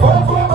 foofu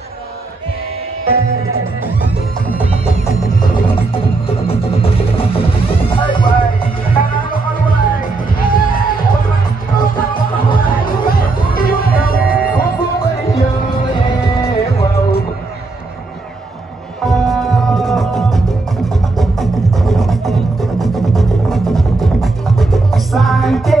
Soo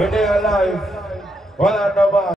When they're alive, well, I know.